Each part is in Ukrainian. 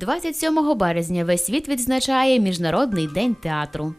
27 березня весь світ відзначає Міжнародний день театру.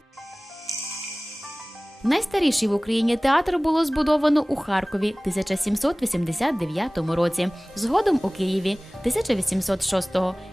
Найстаріший в Україні театр було збудовано у Харкові 1789 році, згодом у Києві 1806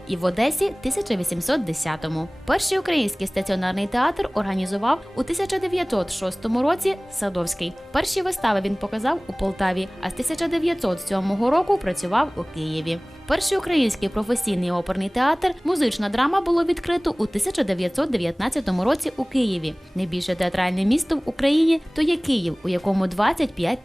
і в Одесі 1810. Перший український стаціонарний театр організував у 1906 році Садовський. Перші вистави він показав у Полтаві, а з 1907 року працював у Києві. Перший український професійний оперний театр музична драма було відкрито у 1919 році у Києві. Найбільше театральне місто в Україні то є Київ, у якому 25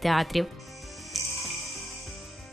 театрів.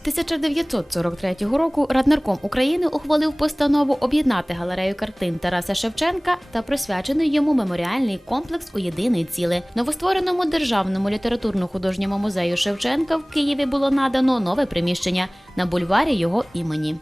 1943 року Раднарком України ухвалив постанову об'єднати галерею картин Тараса Шевченка та присвячений йому меморіальний комплекс у єдине ціле. Новоствореному державному літературно-художньому музею Шевченка в Києві було надано нове приміщення на бульварі його імені.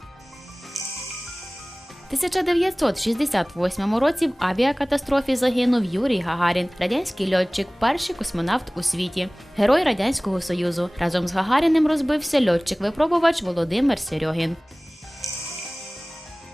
1968 році в авіакатастрофі загинув Юрій Гагарін, радянський льотчик, перший космонавт у світі, герой Радянського Союзу. Разом з Гагаріним розбився льотчик-випробувач Володимир Серьогін.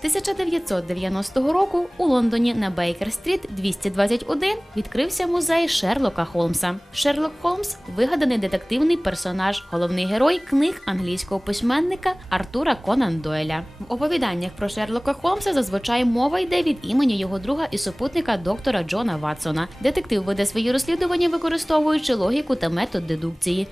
1990 року у Лондоні на Бейкер-стріт 221 відкрився музей Шерлока Холмса. Шерлок Холмс вигаданий детективний персонаж, головний герой книг англійського письменника Артура Конан Дойля. В оповіданнях про Шерлока Холмса зазвичай мова йде від імені його друга і супутника доктора Джона Ватсона. Детектив веде свої розслідування, використовуючи логіку та метод дедукції.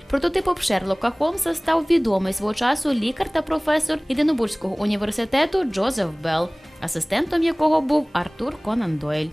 Прототипом Шерлока Холмса став відомий свого часу лікар та професор Єдинобурзького університету Джозеф Белл, асистентом якого був Артур Конан Дойль.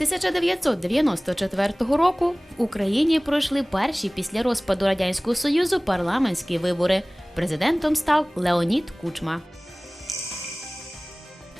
1994 року в Україні пройшли перші після розпаду Радянського Союзу парламентські вибори. Президентом став Леонід Кучма.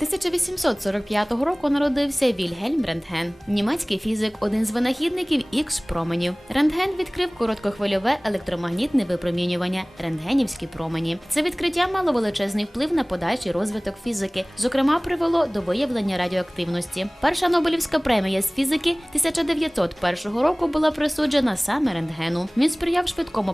1845 року народився Вільгельм Рентген, німецький фізик, один з винахідників ікс променів. Рентген відкрив короткохвильове електромагнітне випромінювання рентгенівські промені. Це відкриття мало величезний вплив на подальший розвиток фізики. Зокрема, привело до виявлення радіоактивності. Перша Нобелівська премія з фізики 1901 року була присуджена саме рентгену. Він сприяв швидкому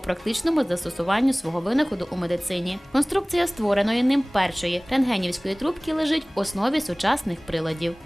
практичному застосуванню свого винаходу у медицині. Конструкція створеної ним першої рентгенівської трубки лежить основі сучасних приладів.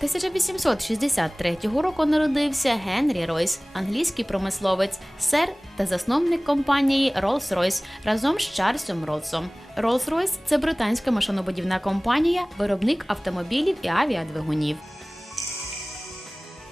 1863 року народився Генрі Ройс, англійський промисловець, сер та засновник компанії Rolls-Royce разом з Чарльзом Ролсом. Rolls-Royce – це британська машинобудівна компанія, виробник автомобілів і авіадвигунів.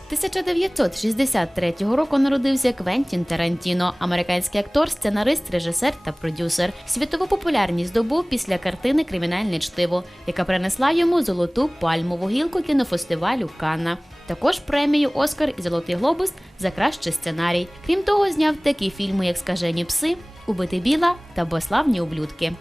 1963 року народився Квентін Тарантіно, американський актор, сценарист, режисер та продюсер. Світову популярність здобув після картини Кримінальне чтиво, яка принесла йому золоту пальмову гілку кінофестивалю Канна. Також премію Оскар і Золотий глобус за кращий сценарій. Крім того, зняв такі фільми, як Скажені пси, Убити біла та Бославні ублюдки.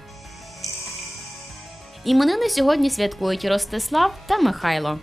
Іменини сьогодні святкують Ростислав та Михайло.